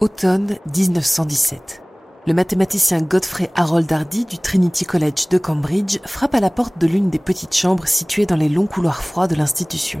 Automne 1917. Le mathématicien Godfrey Harold Hardy du Trinity College de Cambridge frappe à la porte de l'une des petites chambres situées dans les longs couloirs froids de l'institution.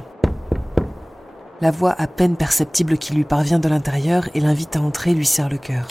La voix à peine perceptible qui lui parvient de l'intérieur et l'invite à entrer lui serre le cœur.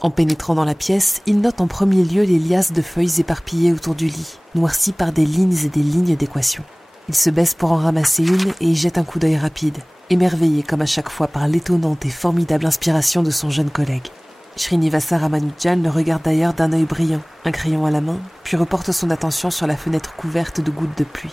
En pénétrant dans la pièce, il note en premier lieu les liasses de feuilles éparpillées autour du lit, noircies par des lignes et des lignes d'équations. Il se baisse pour en ramasser une et y jette un coup d'œil rapide, émerveillé comme à chaque fois par l'étonnante et formidable inspiration de son jeune collègue. Srinivasa Ramanujan le regarde d'ailleurs d'un œil brillant, un crayon à la main, puis reporte son attention sur la fenêtre couverte de gouttes de pluie.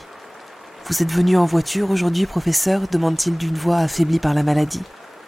Vous êtes venu en voiture aujourd'hui, professeur? demande-t-il d'une voix affaiblie par la maladie.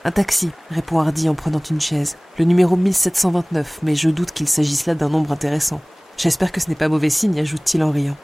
Un taxi, répond Hardy en prenant une chaise. Le numéro 1729, mais je doute qu'il s'agisse là d'un nombre intéressant. J'espère que ce n'est pas mauvais signe, ajoute-t-il en riant.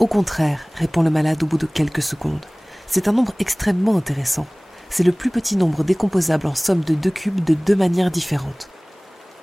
Au contraire, répond le malade au bout de quelques secondes. C'est un nombre extrêmement intéressant. C'est le plus petit nombre décomposable en somme de deux cubes de deux manières différentes.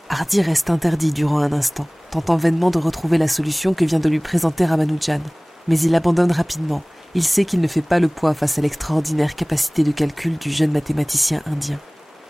Hardy reste interdit durant un instant, tentant vainement de retrouver la solution que vient de lui présenter Ramanujan. Mais il abandonne rapidement. Il sait qu'il ne fait pas le poids face à l'extraordinaire capacité de calcul du jeune mathématicien indien.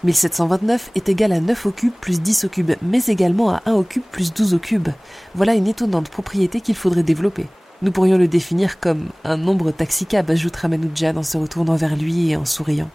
1729 est égal à 9 au cube plus 10 au cube, mais également à 1 au cube plus 12 au cube. Voilà une étonnante propriété qu'il faudrait développer. Nous pourrions le définir comme un nombre taxicab, ajoute Ramanujan en se retournant vers lui et en souriant.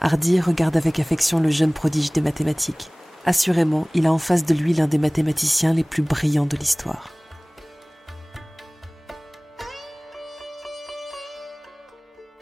Hardy regarde avec affection le jeune prodige des mathématiques. Assurément, il a en face de lui l'un des mathématiciens les plus brillants de l'histoire.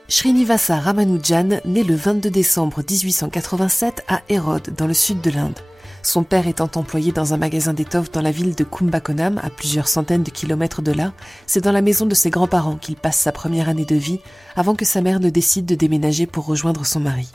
Srinivasa Ramanujan naît le 22 décembre 1887 à Hérode, dans le sud de l'Inde. Son père étant employé dans un magasin d'étoffes dans la ville de Kumbakonam, à plusieurs centaines de kilomètres de là, c'est dans la maison de ses grands-parents qu'il passe sa première année de vie avant que sa mère ne décide de déménager pour rejoindre son mari.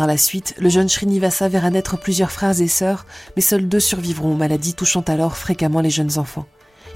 Par la suite, le jeune Srinivasa verra naître plusieurs frères et sœurs, mais seuls deux survivront aux maladies touchant alors fréquemment les jeunes enfants.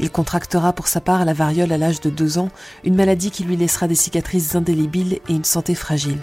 Il contractera pour sa part la variole à l'âge de deux ans, une maladie qui lui laissera des cicatrices indélébiles et une santé fragile.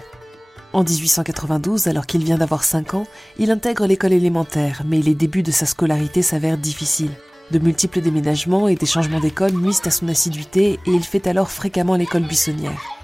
En 1892, alors qu'il vient d'avoir 5 ans, il intègre l'école élémentaire, mais les débuts de sa scolarité s'avèrent difficiles. De multiples déménagements et des changements d'école nuisent à son assiduité et il fait alors fréquemment l'école buissonnière.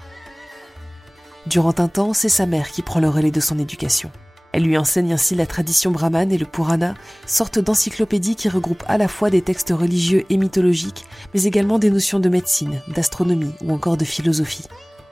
Durant un temps, c'est sa mère qui prend le relais de son éducation. Elle lui enseigne ainsi la tradition brahmane et le Purana, sorte d'encyclopédie qui regroupe à la fois des textes religieux et mythologiques, mais également des notions de médecine, d'astronomie ou encore de philosophie.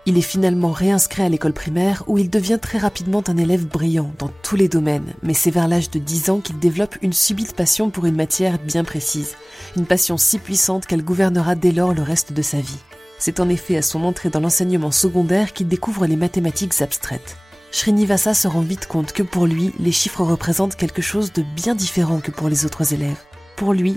Il est finalement réinscrit à l'école primaire où il devient très rapidement un élève brillant dans tous les domaines, mais c'est vers l'âge de 10 ans qu'il développe une subite passion pour une matière bien précise, une passion si puissante qu'elle gouvernera dès lors le reste de sa vie. C'est en effet à son entrée dans l'enseignement secondaire qu'il découvre les mathématiques abstraites. Srinivasa se rend vite compte que pour lui, les chiffres représentent quelque chose de bien différent que pour les autres élèves. Pour lui,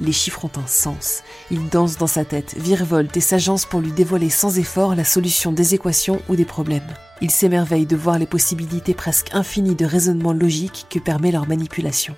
les chiffres ont un sens. Il danse dans sa tête, virevolte et s'agence pour lui dévoiler sans effort la solution des équations ou des problèmes. Il s'émerveille de voir les possibilités presque infinies de raisonnement logique que permet leur manipulation.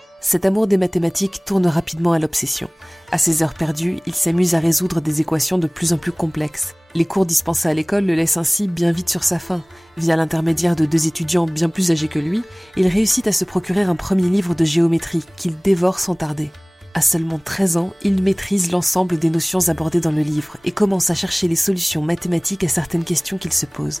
Cet amour des mathématiques tourne rapidement à l'obsession. À ses heures perdues, il s'amuse à résoudre des équations de plus en plus complexes. Les cours dispensés à l'école le laissent ainsi bien vite sur sa faim. Via l'intermédiaire de deux étudiants bien plus âgés que lui, il réussit à se procurer un premier livre de géométrie qu'il dévore sans tarder. À seulement 13 ans, il maîtrise l'ensemble des notions abordées dans le livre et commence à chercher les solutions mathématiques à certaines questions qu'il se pose.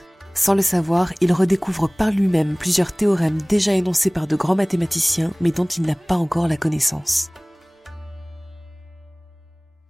Sans le savoir, il redécouvre par lui-même plusieurs théorèmes déjà énoncés par de grands mathématiciens mais dont il n'a pas encore la connaissance.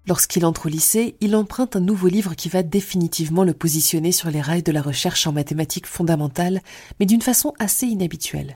Lorsqu'il entre au lycée, il emprunte un nouveau livre qui va définitivement le positionner sur les rails de la recherche en mathématiques fondamentales, mais d'une façon assez inhabituelle.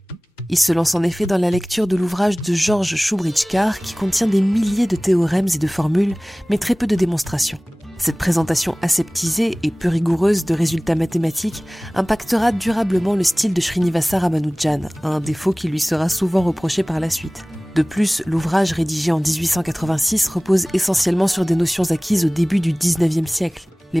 Il se lance en effet dans la lecture de l'ouvrage de Georges Choubrichkar qui contient des milliers de théorèmes et de formules, mais très peu de démonstrations. Cette présentation aseptisée et peu rigoureuse de résultats mathématiques impactera durablement le style de Srinivasa Ramanujan, un défaut qui lui sera souvent reproché par la suite. De plus, l'ouvrage rédigé en 1886 repose essentiellement sur des notions acquises au début du 19e siècle. Les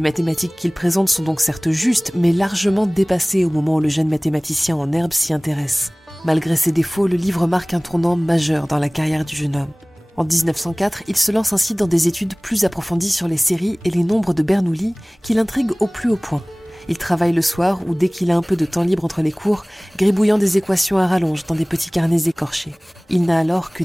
mathématiques qu'il présente sont donc certes justes, mais largement dépassées au moment où le jeune mathématicien en herbe s'y intéresse. Malgré ses défauts, le livre marque un tournant majeur dans la carrière du jeune homme. En 1904, il se lance ainsi dans des études plus approfondies sur les séries et les nombres de Bernoulli qui l'intriguent au plus haut point. Il travaille le soir ou dès qu'il a un peu de temps libre entre les cours, gribouillant des équations à rallonge dans des petits carnets écorchés. Il n'a alors que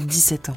17 ans.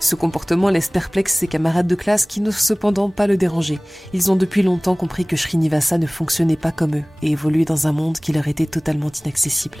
Ce comportement laisse perplexe ses camarades de classe qui n'osent cependant pas le déranger. Ils ont depuis longtemps compris que Srinivasa ne fonctionnait pas comme eux et évoluait dans un monde qui leur était totalement inaccessible.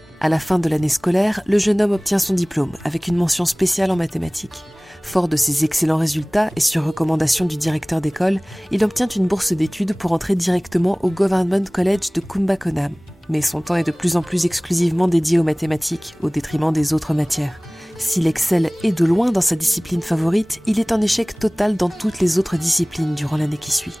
À la fin de l'année scolaire, le jeune homme obtient son diplôme avec une mention spéciale en mathématiques. Fort de ses excellents résultats et sur recommandation du directeur d'école, il obtient une bourse d'études pour entrer directement au Government College de Kumbakonam. Mais son temps est de plus en plus exclusivement dédié aux mathématiques, au détriment des autres matières. S'il excelle et de loin dans sa discipline favorite, il est en échec total dans toutes les autres disciplines durant l'année qui suit.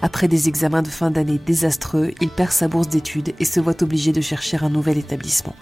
Après des examens de fin d'année désastreux, il perd sa bourse d'études et se voit obligé de chercher un nouvel établissement.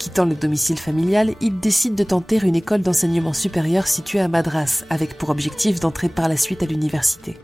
Quittant le domicile familial, il décide de tenter une école d'enseignement supérieur située à Madras, avec pour objectif d'entrer par la suite à l'université.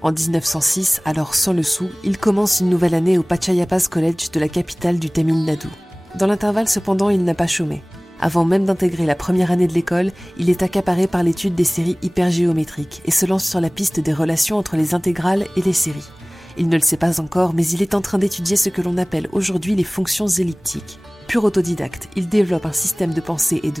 En 1906, alors sans le sou, il commence une nouvelle année au Pachayapas College de la capitale du Tamil Nadu. Dans l'intervalle, cependant, il n'a pas chômé. Avant même d'intégrer la première année de l'école, il est accaparé par l'étude des séries hypergéométriques et se lance sur la piste des relations entre les intégrales et les séries. Il ne le sait pas encore, mais il est en train d'étudier ce que l'on appelle aujourd'hui les fonctions elliptiques. Pur autodidacte, il développe un système de pensée et de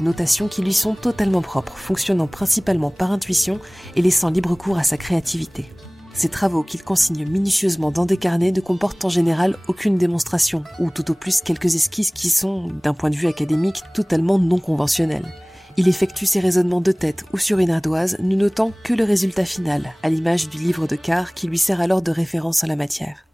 notation qui lui sont totalement propres, fonctionnant principalement par intuition et laissant libre cours à sa créativité. Ces travaux qu'il consigne minutieusement dans des carnets ne comportent en général aucune démonstration, ou tout au plus quelques esquisses qui sont, d'un point de vue académique, totalement non conventionnels. Il effectue ses raisonnements de tête ou sur une ardoise, ne notant que le résultat final, à l'image du livre de Carr qui lui sert alors de référence en la matière.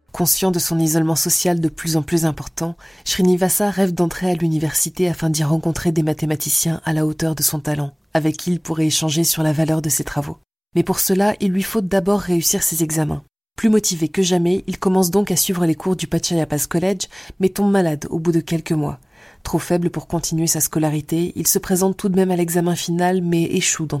Conscient de son isolement social de plus en plus important, Srinivasa rêve d'entrer à l'université afin d'y rencontrer des mathématiciens à la hauteur de son talent, avec qui il pourrait échanger sur la valeur de ses travaux. Mais pour cela, il lui faut d'abord réussir ses examens. Plus motivé que jamais, il commence donc à suivre les cours du Pachayapas College, mais tombe malade au bout de quelques mois. Trop faible pour continuer sa scolarité, il se présente tout de même à l'examen final, mais échoue dans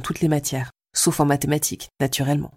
toutes les matières, sauf en mathématiques, naturellement.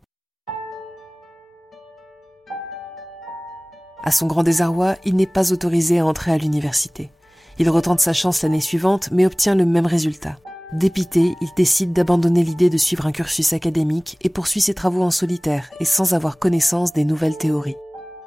À son grand désarroi, il n'est pas autorisé à entrer à l'université. Il retente sa chance l'année suivante, mais obtient le même résultat. Dépité, il décide d'abandonner l'idée de suivre un cursus académique et poursuit ses travaux en solitaire et sans avoir connaissance des nouvelles théories.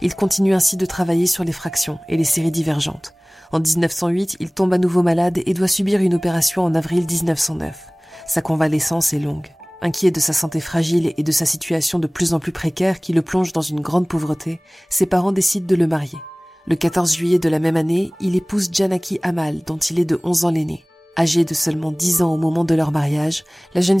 Il continue ainsi de travailler sur les fractions et les séries divergentes. En 1908, il tombe à nouveau malade et doit subir une opération en avril 1909. Sa convalescence est longue. Inquiet de sa santé fragile et de sa situation de plus en plus précaire qui le plonge dans une grande pauvreté, ses parents décident de le marier. Le 14 juillet de la même année, il épouse Janaki Amal, dont il est de 11 ans l'aîné. Âgée de seulement 10 ans au moment de leur mariage, la jeune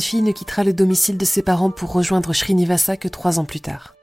fille ne quittera le domicile de ses parents pour rejoindre Srinivasa que trois ans plus tard.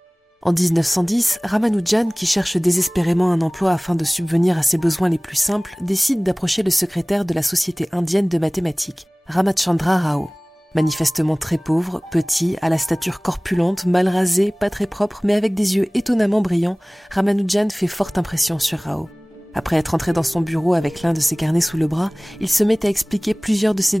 En 1910, Ramanujan, qui cherche désespérément un emploi afin de subvenir à ses besoins les plus simples, décide d'approcher le secrétaire de la Société indienne de mathématiques, Ramachandra Rao. Manifestement très pauvre, petit, à la stature corpulente, mal rasé, pas très propre, mais avec des yeux étonnamment brillants, Ramanujan fait forte impression sur Rao. Après être entré dans son bureau avec l'un de ses carnets sous le bras, il se met à expliquer plusieurs de ses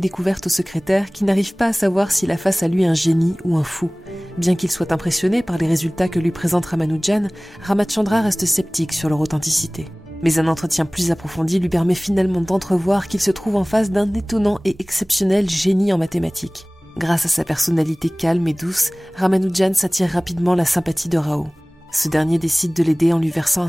découvertes au secrétaire qui n'arrive pas à savoir s'il a face à lui un génie ou un fou. Bien qu'il soit impressionné par les résultats que lui présente Ramanujan, Ramachandra reste sceptique sur leur authenticité. Mais un entretien plus approfondi lui permet finalement d'entrevoir qu'il se trouve en face d'un étonnant et exceptionnel génie en mathématiques. Grâce à sa personnalité calme et douce, Ramanujan s'attire rapidement la sympathie de Rao. Ce dernier décide de l'aider en lui versant un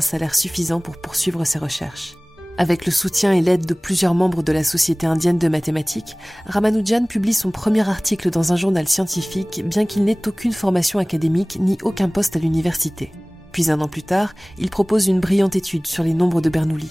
salaire suffisant pour poursuivre ses recherches. Avec le soutien et l'aide de plusieurs membres de la Société indienne de mathématiques, Ramanujan publie son premier article dans un journal scientifique, bien qu'il n'ait aucune formation académique ni aucun poste à l'université. Puis un an plus tard, il propose une brillante étude sur les nombres de Bernoulli.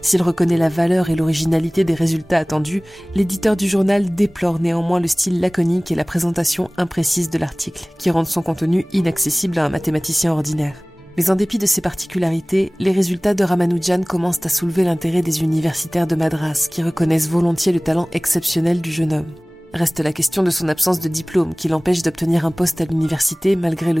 S'il reconnaît la valeur et l'originalité des résultats attendus, l'éditeur du journal déplore néanmoins le style laconique et la présentation imprécise de l'article, qui rendent son contenu inaccessible à un mathématicien ordinaire. Mais en dépit de ces particularités, les résultats de Ramanujan commencent à soulever l'intérêt des universitaires de Madras, qui reconnaissent volontiers le talent exceptionnel du jeune homme. Reste la question de son absence de diplôme qui l'empêche d'obtenir un poste à l'université malgré le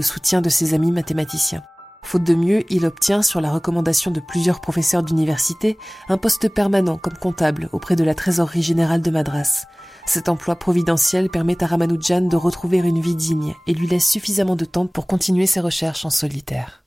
soutien de ses amis mathématiciens. Faute de mieux, il obtient, sur la recommandation de plusieurs professeurs d'université, un poste permanent comme comptable auprès de la trésorerie générale de Madras. Cet emploi providentiel permet à Ramanujan de retrouver une vie digne et lui laisse suffisamment de temps pour continuer ses recherches en solitaire.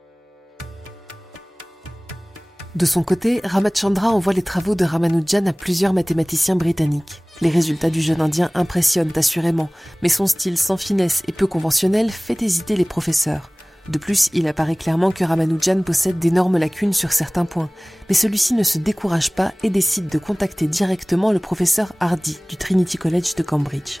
De son côté, Ramachandra envoie les travaux de Ramanujan à plusieurs mathématiciens britanniques. Les résultats du jeune Indien impressionnent assurément, mais son style sans finesse et peu conventionnel fait hésiter les professeurs. De plus, il apparaît clairement que Ramanujan possède d'énormes lacunes sur certains points, mais celui-ci ne se décourage pas et décide de contacter directement le professeur Hardy du Trinity College de Cambridge.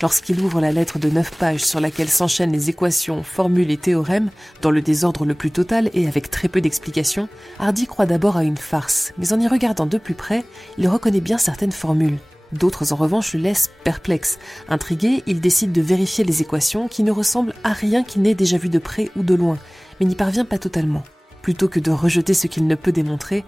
Lorsqu'il ouvre la lettre de neuf pages sur laquelle s'enchaînent les équations, formules et théorèmes, dans le désordre le plus total et avec très peu d'explications, Hardy croit d'abord à une farce, mais en y regardant de plus près, il reconnaît bien certaines formules. D'autres en revanche le laissent perplexe. Intrigué, il décide de vérifier les équations qui ne ressemblent à rien qu'il n'ait déjà vu de près ou de loin, mais n'y parvient pas totalement. Plutôt que de rejeter ce qu'il ne peut démontrer,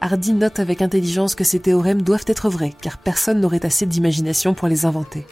Hardy note avec intelligence que ces théorèmes doivent être vrais, car personne n'aurait assez d'imagination pour les inventer.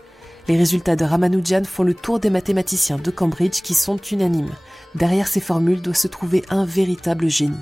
Les résultats de Ramanujan font le tour des mathématiciens de Cambridge qui sont unanimes. Derrière ces formules doit se trouver un véritable génie.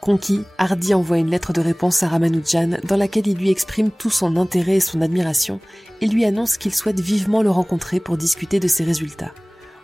Conquis, Hardy envoie une lettre de réponse à Ramanujan dans laquelle il lui exprime tout son intérêt et son admiration et lui annonce qu'il souhaite vivement le rencontrer pour discuter de ses résultats.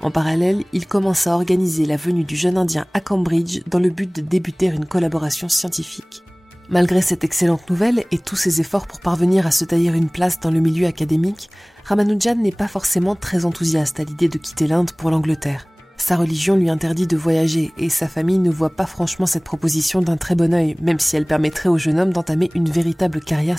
En parallèle, il commence à organiser la venue du jeune Indien à Cambridge dans le but de débuter une collaboration scientifique. Malgré cette excellente nouvelle et tous ses efforts pour parvenir à se tailler une place dans le milieu académique, Ramanujan n'est pas forcément très enthousiaste à l'idée de quitter l'Inde pour l'Angleterre. Sa religion lui interdit de voyager et sa famille ne voit pas franchement cette proposition d'un très bon œil, même si elle permettrait au jeune homme d'entamer une véritable carrière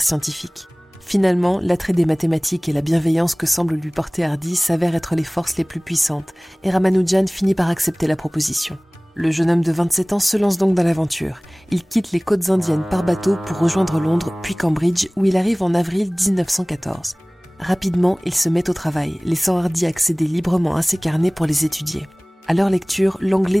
scientifique. Finalement, l'attrait des mathématiques et la bienveillance que semble lui porter Hardy s'avèrent être les forces les plus puissantes, et Ramanujan finit par accepter la proposition. Le jeune homme de 27 ans se lance donc dans l'aventure. Il quitte les côtes indiennes par bateau pour rejoindre Londres, puis Cambridge, où il arrive en avril 1914. Rapidement, il se met au travail, laissant Hardy accéder librement à ses carnets pour les étudier. À leur lecture, l'anglais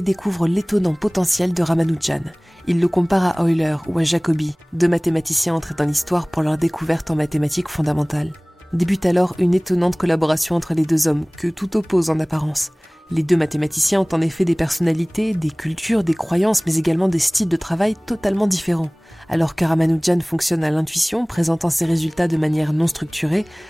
découvre l'étonnant potentiel de Ramanujan. Il le compare à Euler ou à Jacobi, deux mathématiciens entrés dans l'histoire pour leur découverte en mathématiques fondamentales. Débute alors une étonnante collaboration entre les deux hommes, que tout oppose en apparence. Les deux mathématiciens ont en effet des personnalités, des cultures, des croyances, mais également des styles de travail totalement différents. Alors que Ramanujan fonctionne à l'intuition, présentant ses résultats de manière non structurée,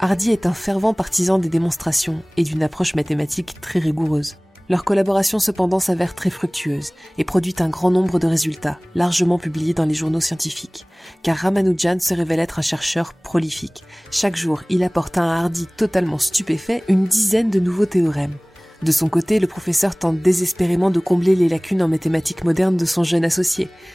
Hardy est un fervent partisan des démonstrations et d'une approche mathématique très rigoureuse. Leur collaboration cependant s'avère très fructueuse et produit un grand nombre de résultats, largement publiés dans les journaux scientifiques. Car Ramanujan se révèle être un chercheur prolifique. Chaque jour, il apporte à un Hardy totalement stupéfait une dizaine de nouveaux théorèmes. De son côté, le professeur tente désespérément de combler les lacunes en mathématiques modernes de son jeune associé.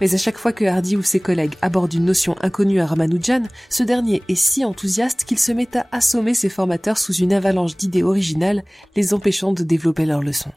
Mais à chaque fois que Hardy ou ses collègues abordent une notion inconnue à Ramanujan, ce dernier est si enthousiaste qu'il se met à assommer ses formateurs sous une avalanche d'idées originales, les empêchant de développer leurs leçons.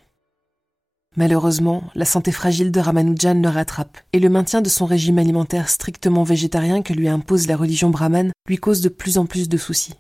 Malheureusement, la santé fragile de Ramanujan le rattrape, et le maintien de son régime alimentaire strictement végétarien que lui impose la religion brahmane lui cause de plus en plus de soucis.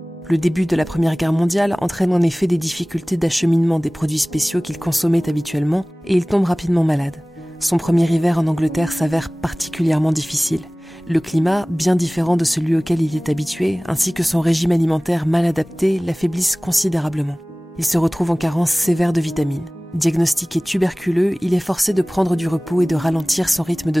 Le début de la Première Guerre mondiale entraîne en effet des difficultés d'acheminement des produits spéciaux qu'il consommait habituellement et il tombe rapidement malade. Son premier hiver en Angleterre s'avère particulièrement difficile. Le climat, bien différent de celui auquel il est habitué, ainsi que son régime alimentaire mal adapté, l'affaiblissent considérablement. Il se retrouve en carence sévère de vitamines. Diagnostiqué tuberculeux, il est forcé de prendre du repos et de ralentir son rythme de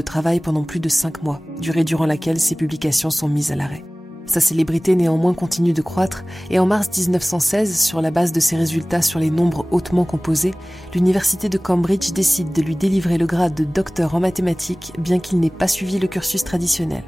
travail pendant plus de cinq mois, durée durant laquelle ses publications sont mises à l'arrêt. Sa célébrité néanmoins continue de croître et en mars 1916, sur la base de ses résultats sur les nombres hautement composés, l'université de Cambridge décide de lui délivrer le grade de docteur en mathématiques bien qu'il n'ait pas suivi le cursus traditionnel.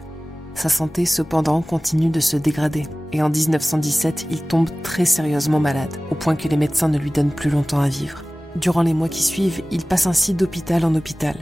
Sa santé cependant continue de se dégrader et en 1917 il tombe très sérieusement malade, au point que les médecins ne lui donnent plus longtemps à vivre. Durant les mois qui suivent, il passe ainsi d'hôpital en hôpital,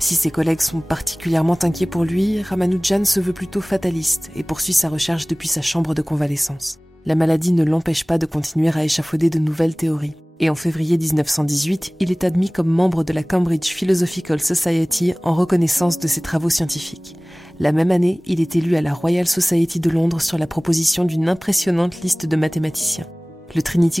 si ses collègues sont particulièrement inquiets pour lui, Ramanujan se veut plutôt fataliste et poursuit sa recherche depuis sa chambre de convalescence. La maladie ne l'empêche pas de continuer à échafauder de nouvelles théories. Et en février 1918, il est admis comme membre de la Cambridge Philosophical Society en reconnaissance de ses travaux scientifiques. La même année, il est élu à la Royal Society de Londres sur la proposition d'une impressionnante liste de mathématiciens. Le Trinity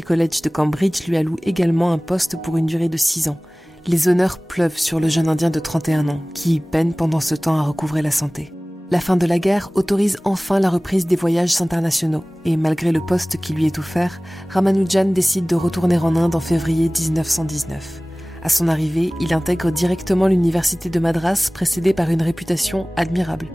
College de Cambridge lui alloue également un poste pour une durée de six ans, les honneurs pleuvent sur le jeune Indien de 31 ans, qui peine pendant ce temps à recouvrer la santé. La fin de la guerre autorise enfin la reprise des voyages internationaux, et malgré le poste qui lui est offert, Ramanujan décide de retourner en Inde en février 1919. À son arrivée, il intègre directement l'université de Madras, précédé par une réputation admirable.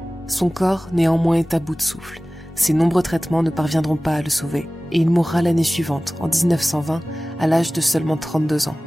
Son corps, néanmoins, est à bout de souffle. Ses nombreux traitements ne parviendront pas à le sauver, et il mourra l'année suivante, en 1920, à l'âge de seulement 32 ans.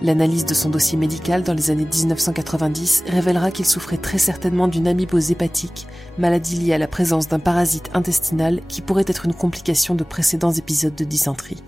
L'analyse de son dossier médical dans les années 1990 révélera qu'il souffrait très certainement d'une amybose hépatique, maladie liée à la présence d'un parasite intestinal qui pourrait être une complication de précédents épisodes de dysenterie.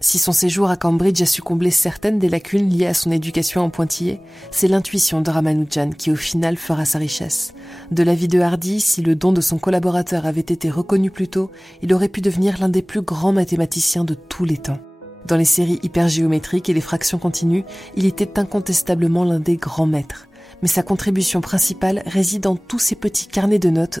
Si son séjour à Cambridge a su certaines des lacunes liées à son éducation en pointillé, c'est l'intuition de Ramanujan qui au final fera sa richesse. De l'avis de Hardy, si le don de son collaborateur avait été reconnu plus tôt, il aurait pu devenir l'un des plus grands mathématiciens de tous les temps. Dans les séries hypergéométriques et les fractions continues, il était incontestablement l'un des grands maîtres. Mais sa contribution principale réside dans tous ces petits carnets de notes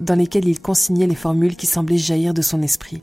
dans lesquels il consignait les formules qui semblaient jaillir de son esprit.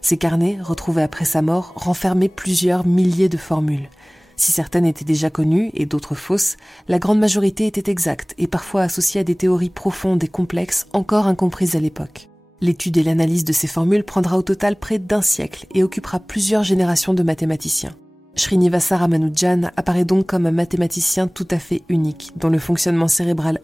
Ces carnets, retrouvés après sa mort, renfermaient plusieurs milliers de formules. Si certaines étaient déjà connues et d'autres fausses, la grande majorité était exacte et parfois associée à des théories profondes et complexes encore incomprises à l'époque. L'étude et l'analyse de ces formules prendra au total près d'un siècle et occupera plusieurs générations de mathématiciens. Srinivasa Ramanujan apparaît donc comme un mathématicien tout à fait unique, dont le fonctionnement cérébral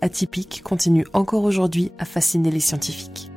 atypique continue encore aujourd'hui à fasciner les scientifiques.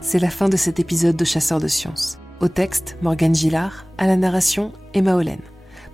C'est la fin de cet épisode de Chasseurs de sciences. Au texte, Morgane Gillard, à la narration, Emma Hollen.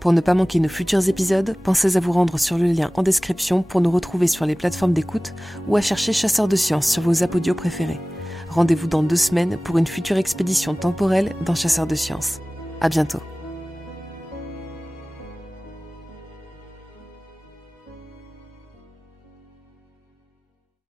Pour ne pas manquer nos futurs épisodes, pensez à vous rendre sur le lien en description pour nous retrouver sur les plateformes d'écoute ou à chercher Chasseurs de sciences sur vos apodios préférés. Rendez-vous dans deux semaines pour une future expédition temporelle dans Chasseurs de sciences. À bientôt.